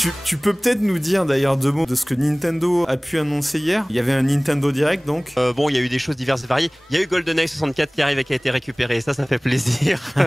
tu, tu peux peut-être nous dire d'ailleurs deux mots de ce que Nintendo a pu annoncer hier. Il y avait un Nintendo Direct donc. Euh, bon, il y a eu des choses diverses et variées. Il y a eu GoldenEye 64 qui arrive et qui a été récupéré. Ça, ça fait plaisir.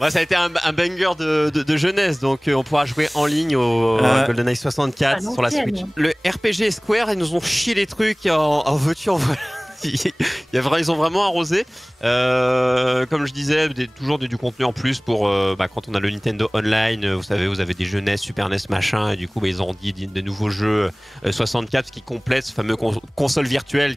Ouais, ça a été un, un banger de, de- de jeunesse, donc euh, on pourra jouer en ligne au Ah. GoldenEye 64 À sur la. Switch. Le RPG Square, ils nous ont chié les trucs en, en veux-tu, en voilà. Ils ont vraiment arrosé. Euh, comme je disais, toujours du, du contenu en plus pour euh, bah, quand on a le Nintendo Online. euh, Vous savez, vous avez des jeux NES, Super NES, machin, et du coup, bah, ils ont dit des, nouveaux jeux euh, 64 qui complètent ce fameux cons- console virtuelle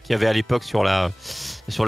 qu'il y avait à l'époque sur la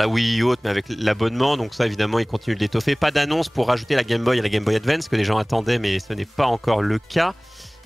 Wii U mais avec l'abonnement. Donc ça, évidemment, ils continuent de l'étoffer. Pas d'annonce pour rajouter la Game Boy à la Game Boy Advance que les gens attendaient, mais ce n'est pas encore le cas.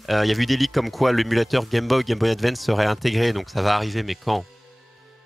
Il y a eu des leaks comme quoi l'émulateur Game Boy, Game Boy Advance serait intégré, donc ça va arriver, mais quand?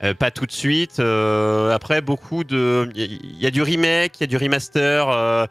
Euh, pas tout de suite. Euh, après, beaucoup de. Il y, a- il y a du remake, il y a du remaster, euh,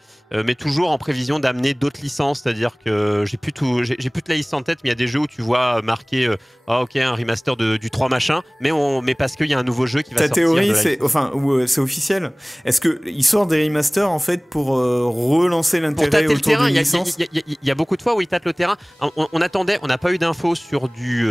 mais toujours en prévision d'amener d'autres licences. C'est-à-dire que j'ai plus tout, j'ai plus de la liste en tête, mais il y a des jeux où tu vois marqué, ah ok, un remaster de, du 3 machin, mais, on, mais parce qu'il y a un nouveau jeu qui va Ta sortir. théorie, de la- c'est enfin c'est officiel. Est-ce que il sort des remasters en fait pour relancer pour l'intérêt le autour d'une Il y, a- licence il y a- y y beaucoup de fois où ils tâtent le terrain. On, on attendait, on n'a pas eu d'infos sur du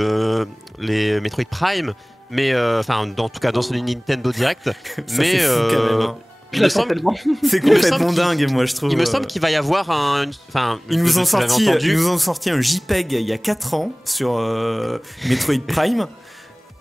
les Metroid Prime, mais euh, enfin, dans en tout cas dans son Nintendo Direct. Ça, mais euh, hein. il Je me l'attends semble, tellement. C'est me complètement dingue, moi je trouve. il me euh, semble qu'il va y avoir un, enfin, Ils nous ont sorti, entendu, ils nous ont sorti un JPEG il y a 4 ans sur euh, Metroid Prime.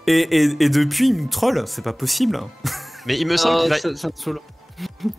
Et, et, et depuis, ils nous trollent, c'est pas possible. mais il me semble qu'il va, Ah, ça, ça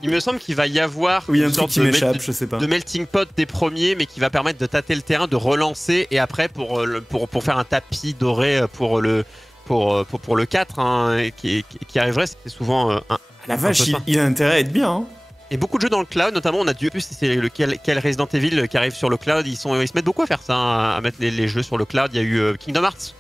il me semble qu'il va y avoir Oui, une un truc sorte qui de, m'échappe, melt- je sais pas. de melting pot des premiers, mais qui va permettre de tâter le terrain, de relancer et après pour pour, pour faire un tapis doré pour le pour, euh, pour, pour le 4 hein, qui, qui, qui arriverait, c'était souvent euh, un, La vache, il, a intérêt à être bien. Hein. Et beaucoup de jeux dans le cloud, notamment on a dû plus c'est lequel quel Resident Evil qui arrive sur le cloud, ils sont ils se mettent beaucoup à faire ça, hein, à mettre les, les jeux sur le cloud. Il y a eu euh, Kingdom Hearts,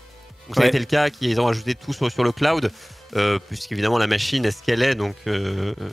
où ça a été le cas, qui ils ont ajouté tout sur, sur le cloud, euh, puisqu'évidemment la machine est ce qu'elle est, donc euh, euh,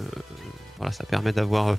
voilà, ça permet d'avoir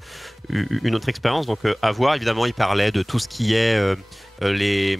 une autre expérience. Donc à voir. Évidemment, il parlait de tout ce qui est les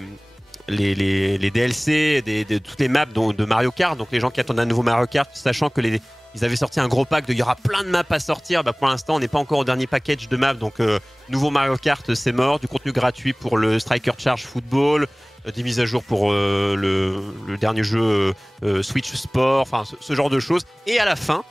les, les, les DLC, des, de toutes les maps dont- de Mario Kart. Donc les gens qui attendent un nouveau Mario Kart, sachant que les ils avaient sorti un gros pack de il y aura plein de maps à sortir. Bah, pour l'instant, on n'est pas encore au dernier package de maps. Donc, euh, nouveau Mario Kart, c'est mort. Du contenu gratuit pour le Striker Charge Football. euh, des mises à jour pour euh, le, le dernier jeu euh, euh, Switch Sport. Enfin, ce, ce genre de choses. Et à la fin.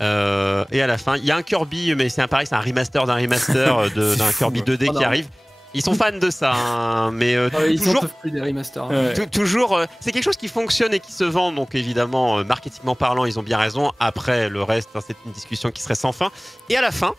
euh, et à la fin, il y a un Kirby, mais c'est un pareil, c'est un remaster d'un remaster euh, d'un Kirby hein. 2D Oh qui arrive. Ils sont fans de ça, hein, mais euh, Ah ouais, ils toujours, plus des remasters. hein. Ouais. Toujours, euh, c'est quelque chose qui fonctionne et qui se vend, donc évidemment, euh, marketingment parlant, ils ont bien raison. Après, le reste, hein, c'est une discussion qui serait sans fin. Et à la fin,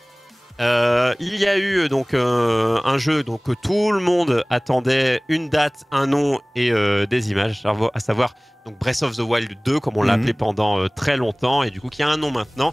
euh, il y a eu euh, donc euh, un jeu donc que tout le monde attendait, une date, un nom et euh, des images, à vo- à savoir donc Breath of the Wild 2, comme on l'a Mhm. appelé pendant euh, très longtemps, et du coup qui a un nom maintenant.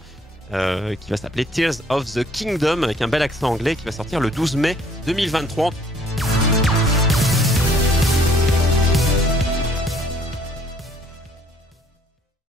Euh, qui va s'appeler Tears of the Kingdom avec un bel accent anglais qui va sortir le 12 mai 2023.